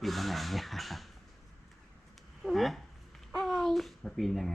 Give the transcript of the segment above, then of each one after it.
ปีนตรงไหนเนี่ยฮะอะไรจะปีนยังไง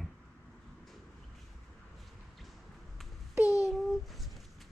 ปีน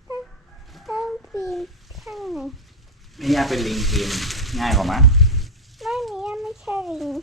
ต้องต้องปีนข้างไหนนี่ยาเป็นลิงปีนง่ายกว่ามั้ยไม่นี้ไม่ใช่ลิง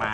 มา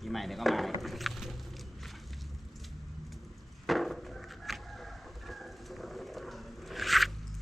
ปีใหม่เดี๋ยวก็มา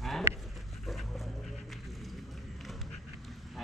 ฮะใคร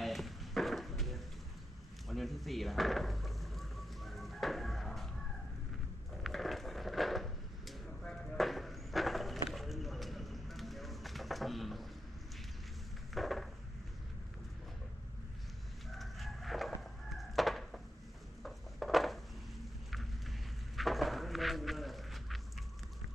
วันนี้วันที่สี่แล้วครับอืม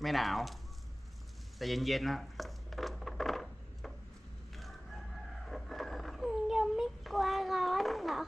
ไม่หนาว แต่เย็นๆนะยังไม่กลัวร้อนเหรอ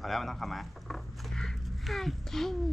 พอแล้วมันต้องเข้ามา ข้าแค่นี้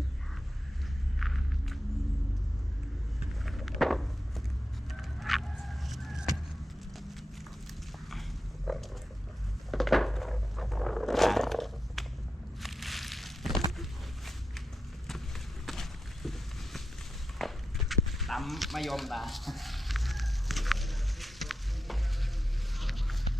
ตำ มะยมตา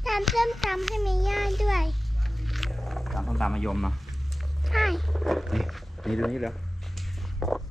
ตามเพิ่มตำให้ไม่ย่าด้วยตำส้มตำมะยมเนาะใช่นี่นี่ดูนี่เดี๋ยว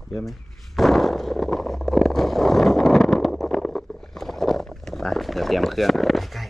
เยอะไหมไปเดี๋ยวเตรียมเครื่องใกล้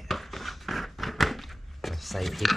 ๆใส่พริก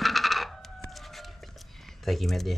ใส่กี่เม็ดดี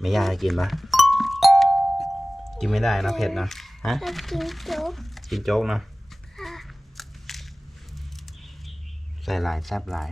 ไม่ยากกินปะกินไม่ได้นะเผ็ดนะ ฮะเรากินโจ๊กกินโจ๊กนะค่ะใส่หลายแซบหลาย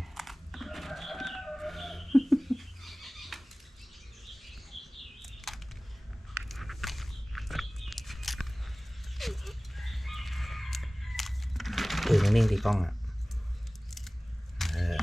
ถือนิ่งๆที่กล้องอะ เออ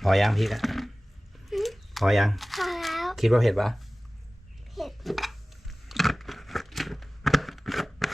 พ อยังพริกอะพอยัง พอแล้วคิดว่าเผ็ดปะเผ็ด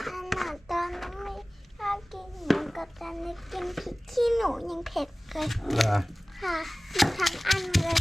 ขนาดตอนนั้นไม่กล้ากินหมูกับตอนนี้กินพริกขี้หนูยังเผ็ดเลยเหรอค่ะกินทั้งอันเลย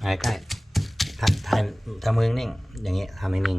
ใกล้ๆถ่ายถ่ายทำมือนิ่งๆอย่างเงี้ยทำนิ่ง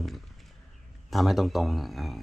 ๆทำให้ตรงๆอ่า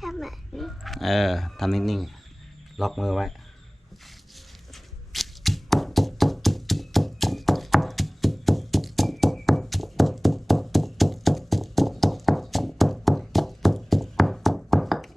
ทำแบบนี้เออทำนิ่งๆ ล็อกมือไว้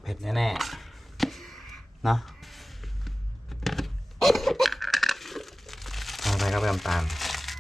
เผ็ดแน่ๆเนาะเอาไปก็ไปน้ำตาล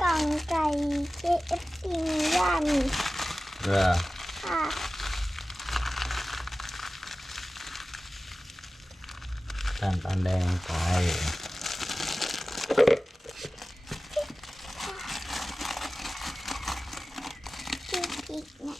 กล่องไก่ KFC มีย่ามีเออค่ะ ตาลตอนแดงไป ชื่อพริกเนี่ย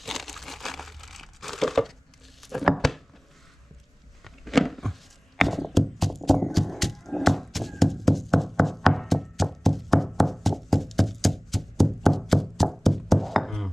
อืม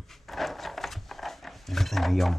แล้วก็ใส่มะยม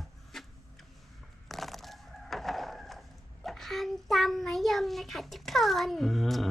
คันตำมะยมนะคะทุกคน อืม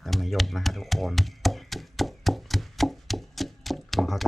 ใส่มะยมนะครับทุกคนคนเข้าใจ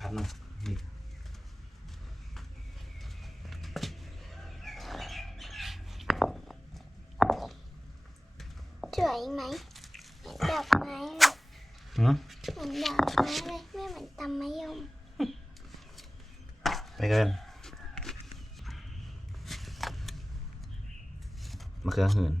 พัดหนึงนี่ สวยไหมเหมือนดอกไม้เลย หืมเหมือนดอกไม้เลยไม่เหมือนตำมะยมไปเกินมะเขือหืน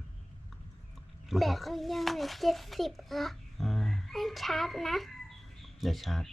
มะแบเขืตมันยังเหลือเจ็ดสิบอะอ่าให้ชาร์จนะเดี๋ยวชาร์จ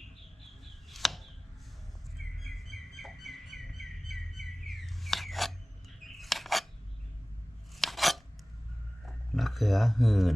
มะเขือหืน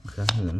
มะเขือหืน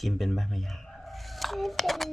กินเป็นบ้างไหมยะให้เป็น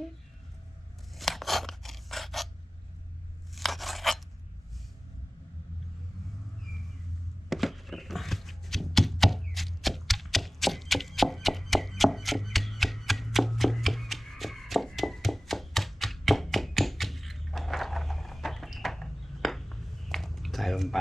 ใส่ลงไป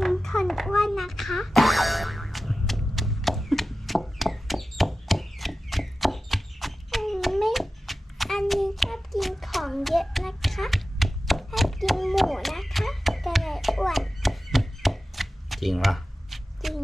มันคนอ้วนนะคะอันนี้ไม่ อันนี้ชอบกินของเยอะนะคะชอบกินหมูนะคะก็เลยอ้วน จริงปะ จริง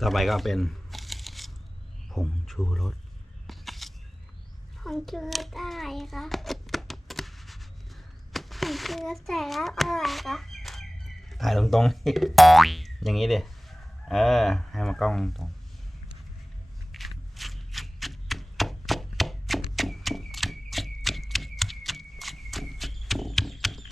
ต่อไป ก็เป็นผงชูรสของชูรสอะไรคะของชูรสใส่แล้วอร่อยคะถ่ายตรงๆ อย่างนี้ดิเออ ให้มากล้องตรง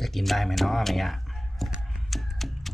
จะกินได้ไหมเนาะไม่ยะ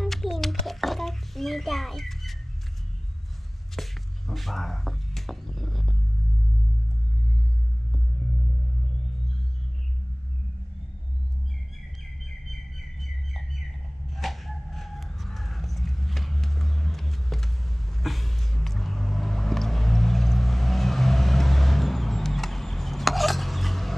ถ้ากินเผ็ดก็ไม่ได้น้ำปลา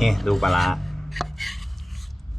นี่ดูปลาร้า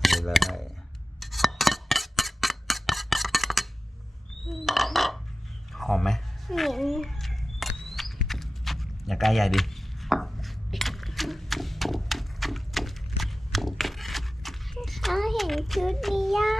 ดูเลยหอมไหม เหม็น อย่าใกล้ใหญ่ดิ เขาเห็นชุดมิย่า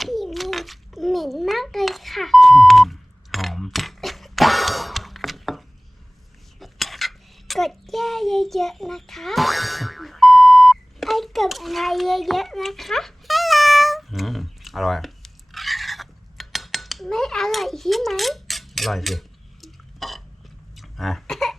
พี่มีเหม็นมากเลยค่ะ หอม กดแย่เยอะๆนะคะไอ้กดอะไรเยอะๆนะคะ อืม อร่อย ไม่อร่อยใช่ไหม อ ร่อยสิอะ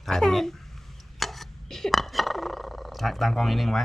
ถ่ายตรงนี้ถ่ายตั้งกล้องนิดนึงไว้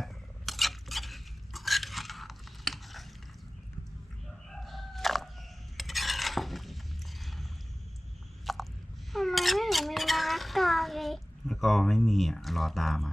ทำไมไม่เห็นมีมะละกอเลยแล้วก็ไม่มีอะ รอตามา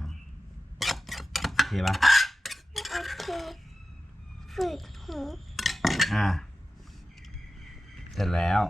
โอเคปะโอเคฝืดหูอะ เสร็จแล้ว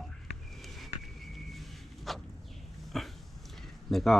เดี๋ยวก็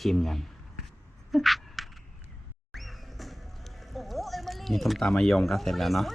ชิมกันนี่ต้มตำมายมก็เสร็จแล้วเนาะ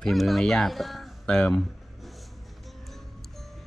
ฝีมือไม่ยากเติม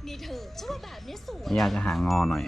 นี่เธอฉันว่าแบบนี้สวยไม่ยากจะหางอหน่อย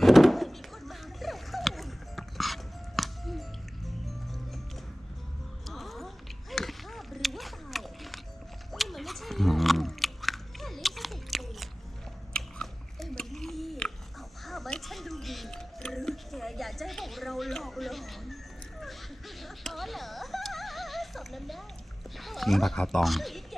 นี่ปลาขาวตองไอ้แก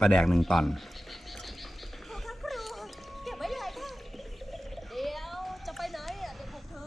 ปลาแดกหนึ่งตอนครูครับครูเก็บไว้เลยค่ะเดี๋ยวจะไปไหนอะเด็กพวกเธอ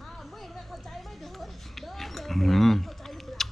ห้ามวิ่งนะเข้าใจไหมเดินเดินเดินอืม เข้าใจหรือเปล่า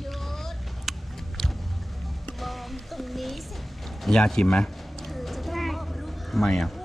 หยุดมองตรงนี้สิ ยาชิมไหมเธอจะต้องมอบรูปทำไมอะไม่เอาเหม็น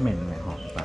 เหม็นไหมหอมไป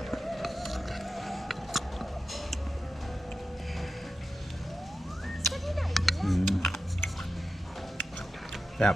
แบบ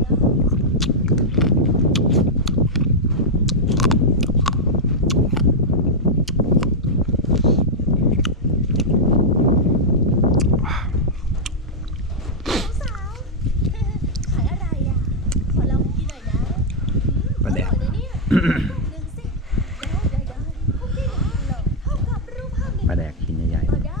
ลาแดกชิ้นใหญ่เอาได้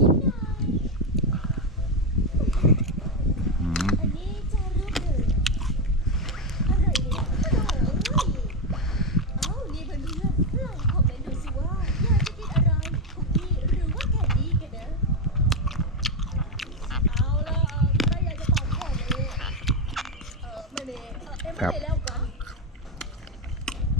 ยิ้มหน่อยๆอืม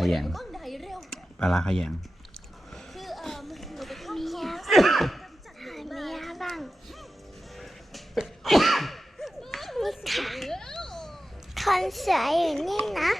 ขยงบ้างไหนเร็วปลาร้าขยงคือเอ่อหนูไปเข้าคอร์สกำจัดหนูมีมาอะไรบ้างนี่ค่ะคนสวยอยู่นี่นะ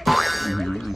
อืม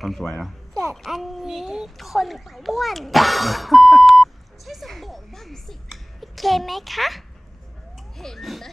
คนสวยเนาะส่วนอันนี้คนอ้วนใช้สมองบ้างสิโอเคไหมคะเห็นไหม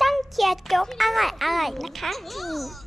ต้องเคียร์โจ๊กอร่อยอร่อยๆนะคะนี่เจ็บอั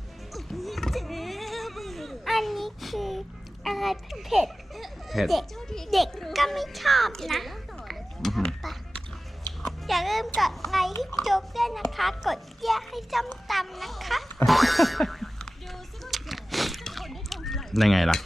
นนี้คืออะไรเผ็ดเผ็ด เด็กๆเด็กก็ไม่ชอบนะต่อนะคะอื้อหืออย่าลืมกดไลค์ให้โจ๊กด้วยนะคะ กดแยกให้จ้ำตำนะคะ ดูสิว่าแกจะทนได้เท่าไหร่ได้ไงล่ะ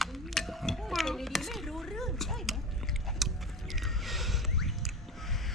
พูดดีๆไม่รู้เรื่องได้ไหม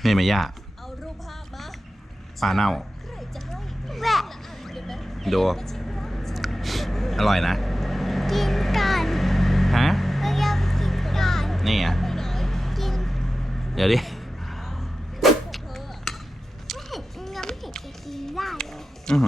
นี่ไม่ยากเอารูปภาพมาปลาเน่า ใครจะให้แหวะ ละอันเดี๋ยวนะดูไม่ใช่ว่าฉันอร่อยนะ กินก่อนฮะเรายอมกินก่อนนี่อะไปไหนกินเดี๋ยวดิพวกเธออะไม่เห็นยังไม่เห็นจะกินได้เลยอือ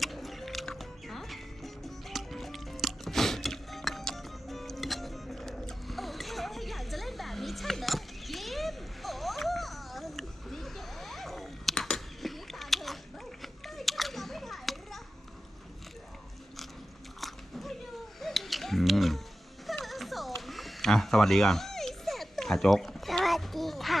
อะสวัสดีก่อนไม่แสบตาถ่ายโจ๊กสวัสดีค่ะ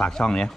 ฝากช่องเนี้ย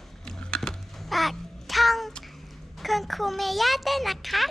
ฝากช่องคุณครูเมย่าด้วยนะคะ